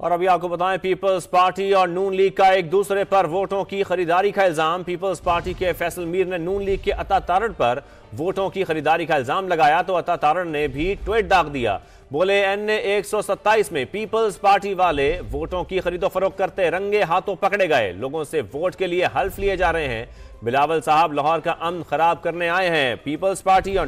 और अभी आपको बताएँ पीपल्स पार्टी और नून लीग का एक दूसरे पर वोटों की खरीदारी का इल्ज़ाम। पीपल्स पार्टी के फैसल मीर ने नून लीग के अता तारण पर वोटों की खरीदारी का इल्ज़ाम लगाया तो अता तारण ने भी ट्वीट दाग दिया। बोले, एन एक सौ सत्ताईस में पीपल्स पार्टी वाले वोटों की खरीदो फरोख करते रंगे हाथों पकड़े गए। लोगों से वोट के लिए हल्फ लिए जा रहे हैं। बिलावल साहब लाहौर का अमन खराब करने आए हैं। पीपल्स पार्टी और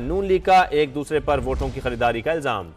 नून लीग का एक दूसरे पर वोटों की खरीदारी का इल्ज़ाम।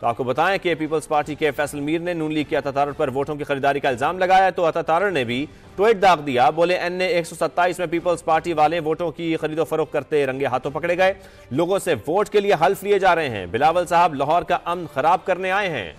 तो आपको बताएँ कि पीपल्स पार्टी के फैसल मीर ने नून लीग के अतातारण पर वोटों की खरीदारी का इल्ज़ाम लगाया तो अतातारण ने भी ट्वीट दाग दिया। बोले, एन एक सौ सत्ताईस में पीपल्स पार्टी वाले वोटों की खरीदो फरोख करते रंगे हाथों पकड़े गए। लोगों से वोट के लिए हल्फ लिए जा रहे हैं। बिलावल साहब लाहौर का अमन खराब करने आए हैं।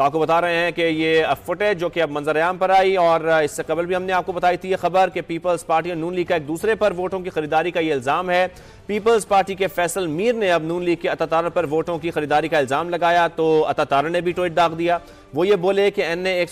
तो आपको बता रहे हैं कि ये फुटेज जो कि अब मंजरयाम पर आई और इससे कबल भी हमने आपको बताई थी ये खबर कि पीपल्स पार्टी और नून लीग का एक दूसरे पर वोटों की खरीदारी का ये इल्ज़ाम है। पीपल्स पार्टी के फैसल मीर ने अब नून लीग के अतातार पर वोटों की खरीदारी का इल्ज़ाम लगाया तो अतातार ने भी ट्वीट दाग दिया। वो ये बोले कि एन ए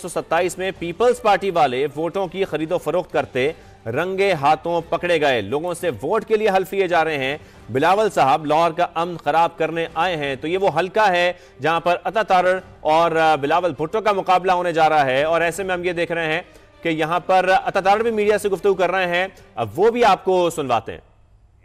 में पीपल्स पार्टी वाले वोटों की खरीदो फरोख्त करते रंगे हाथों पकड़े गए। लोगों से वोट के लिए हल्फ लिए जा रहे हैं। बिलावल साहब लाहौर का अमन खराब करने आए हैं। तो ये वो हल्का है जहाँ पर अता तारड़ और बिलावल भुट्टो का मुकाबला होने जा रहा है। और ऐसे में हम ये देख रहे हैं कि यहाँ पर अता भी मीडिया से गुफ्तु कर रहे हैं। वो भी आपको सुनवाते हैं।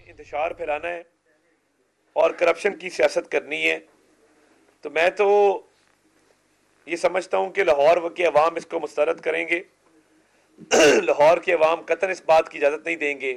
इंतज़ार फैलाना है और करप्शन की सियासत करनी है। तो मैं तो ये समझता हूँ कि लाहौर के अवाम इसको मुस्तरद करेंगे। लाहौर के अवाम कतन इस बात की इजाज़त नहीं देंगे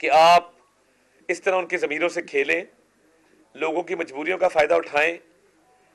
कि आप इस तरह उनके ज़मीरों से खेलें लोगों की मजबूरियों का फ़ायदा उठाएँ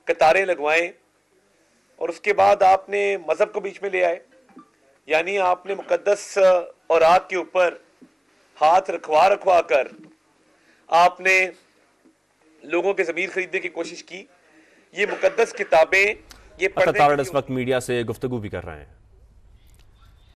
कतारें लगवाएँ और उसके बाद आपने मज़हब को बीच में ले आए। यानी आपने मुकदस और आग के ऊपर हाथ रखवा रखवा कर आपने लोगों के ज़मीर खरीदने की कोशिश की। ये मुकदस किताबें ये पढ़ने इस वक्त मीडिया से गुफ्तु भी कर रहे हैं।